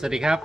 สวัสดีครับ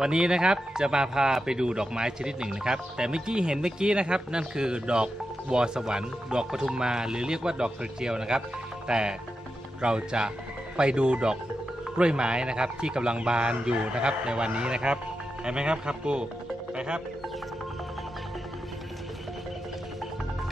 วันนี้นะครับจะมาพาไปดูดอกไม้ชนิดหนึ่งนะครับ แต่เมื่อกี้เห็นเมื่อกี้นะครับ นั่นคือดอกวอสวรรค์ ดอกปทุมมา หรือเรียกว่าดอกกระเจียวนะครับ แต่เราจะไปดูดอกกล้วยไม้นะครับ ที่กำลังบานอยู่นะครับ ในวันนี้นะครับเห็นไหมครับครับปูไปครับ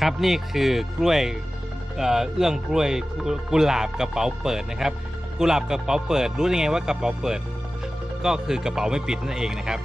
ครับนี่คือกล้วยเอื้องกล้วยกุหลาบกระเป๋าเปิดนะครับ กุหลาบกระเป๋าเปิด รู้ได้ไงว่ากระเป๋าเปิด ก็คือกระเป๋าไม่ปิดนั่นเองนะครับ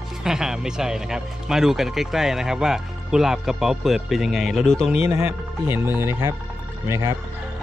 ไม่ใช่นะครับ มาดูกันใกล้ ๆนะครับ ว่ากุหลาบกระเป๋าเปิดเป็นยังไง เราดูตรงนี้นะฮะที่เห็นมือนะครับเห็นไหมครับ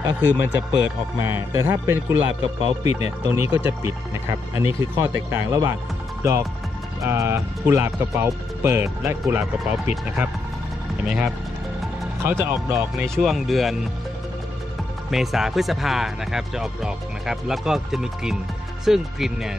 ก็คือมันจะเปิดออกมา แต่ถ้าเป็นกุหลาบกระเป๋าปิดเนี่ยตรงนี้ก็จะปิดนะครับ อันนี้คือข้อแตกต่างระหว่างดอกกุหลาบกระเป๋าเปิด และกุหลาบกระเป๋าปิดนะครับ เห็นไหมครับเขาจะออกดอกในช่วงเดือนเมษาพฤษภานะครับจะออกดอกนะครับ แล้วก็จะมีกลิ่น ซึ่งกลิ่นเนี่ย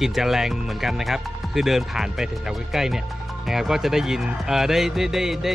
กลิ่นจะแรงเหมือนกันนะครับ คือเดินผ่านไปแถวใกล้ๆเนี่ยนะครับก็จะได้ยินเอ่อได้ได้ได้ได้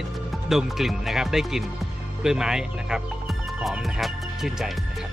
ดมกลิ่นนะครับ ได้กลิ่นกล้วยไม้นะครับหอมนะครับชื่นใจนะครับ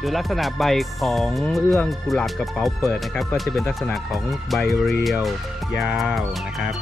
ดูลักษณะใบของเอื้องกุหลาบกระเป๋าเปิดนะครับ ก็จะเป็นลักษณะของใบเรียวยาวนะครับ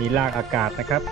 มีลากอากาศนะครับ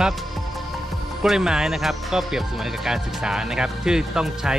ครับกล้วยไม้นะครับก็เปรียบเสมือนกับการศึกษานะครับที่ต้องใช้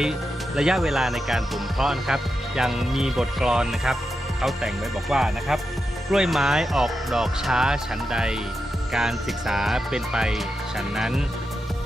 ระยะเวลาในการบ่มเพาะนะครับยังมีบทกลอนนะครับเขาแต่งไว้บอกว่านะครับ กล้วยไม้ออกดอกช้าฉันใด การศึกษาเป็นไปฉันนั้น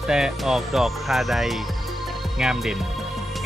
แต่ออกดอกคาใดงามเด่น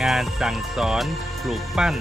งานสั่งสอนปลูกปั้น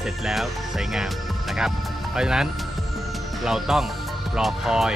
เสร็จแล้วสวยงามนะครับ เพราะฉะนั้นเราต้อง รอคอย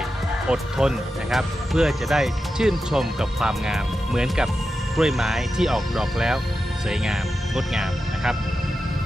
อดทนนะครับ เพื่อจะได้ชื่นชมกับความงาม เหมือนกับกล้วยไม้ที่ออกดอกแล้ว สวยงาม งดงามนะครับ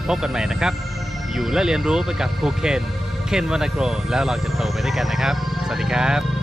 พบกันใหม่นะครับ อยู่และเรียนรู้ไปกับครูเคน เคนวานาโกรแล้วเราจะโตไปด้วยกันนะครับ สวัสดีครับ